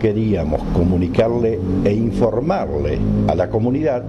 Queríamos comunicarle e informarle a la comunidad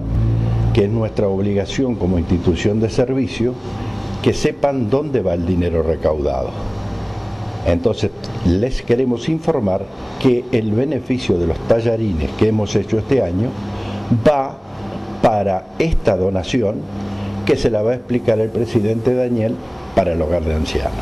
que es nuestra obligación como institución de servicio que sepan dónde va el dinero recaudado. Entonces, les queremos informar que el beneficio de los tallarines que hemos hecho este año va para esta donación que se la va a explicar el presidente Daniel para el hogar de ancianos.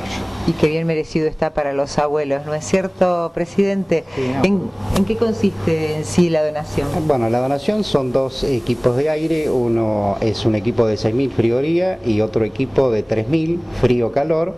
Y que bien merecido está para los abuelos, ¿no es cierto, presidente? ¿En, qué consiste en sí la donación? Bueno, la donación son dos equipos de aire, uno es un equipo de 6.000 frigoría y otro equipo de 3.000 frío-calor,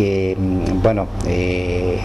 que, mm, bueno, eh,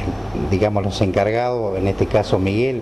digamos los encargados, en este caso Miguel,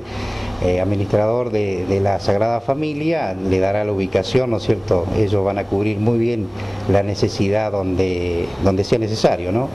eh, administrador de, la Sagrada Familia, le dará la ubicación, ¿no es cierto? Ellos van a cubrir muy bien la necesidad donde, donde sea necesario, ¿no?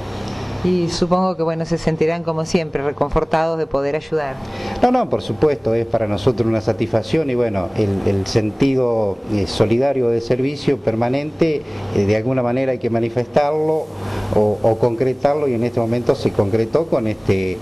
Y supongo que bueno, se sentirán como siempre reconfortados de poder ayudar. No, no, por supuesto, es para nosotros una satisfacción y bueno, el, sentido eh, solidario de servicio permanente, de alguna manera hay que manifestarlo o, o concretarlo y en este momento se concretó con este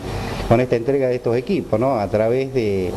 con esta entrega de estos equipos, ¿no? a través de,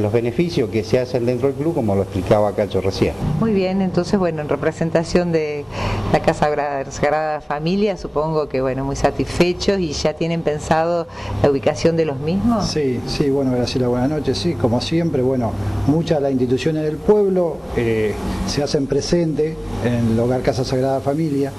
los beneficios que se hacen dentro del club, como lo explicaba Cacho recién. Muy bien, entonces, bueno, en representación de la Casa Sagrada Familia, supongo que, bueno, muy satisfechos y ya tienen pensado la ubicación de los mismos. Sí, sí, bueno, Graciela, buenas noches. Sí, como siempre, bueno, muchas de las instituciones del pueblo eh, se hacen presentes en el Hogar Casa Sagrada Familia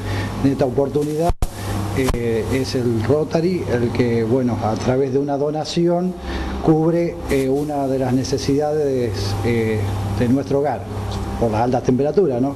en esta oportunidad es el Rotary el que, bueno, a través de una donación cubre eh, una de las necesidades eh, de nuestro hogar, por las altas temperaturas, ¿no?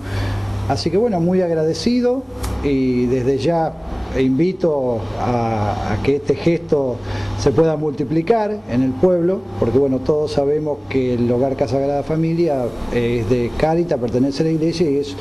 Así que bueno, muy agradecido y desde ya invito a, que este gesto se pueda multiplicar en el pueblo, porque bueno, todos sabemos que el Hogar Casa Sagrada Familia es de Cárita, pertenece a la iglesia y es,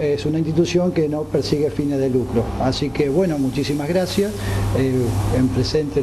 es una institución que no persigue fines de lucro. Así que bueno, muchísimas gracias. Eh, en presente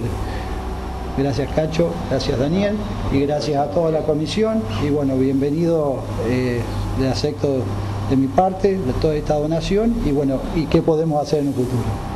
Gracias Cacho, gracias Daniel y gracias a toda la comisión y bueno, bienvenido, eh, le acepto de mi parte de toda esta donación y bueno, y qué podemos hacer en el futuro.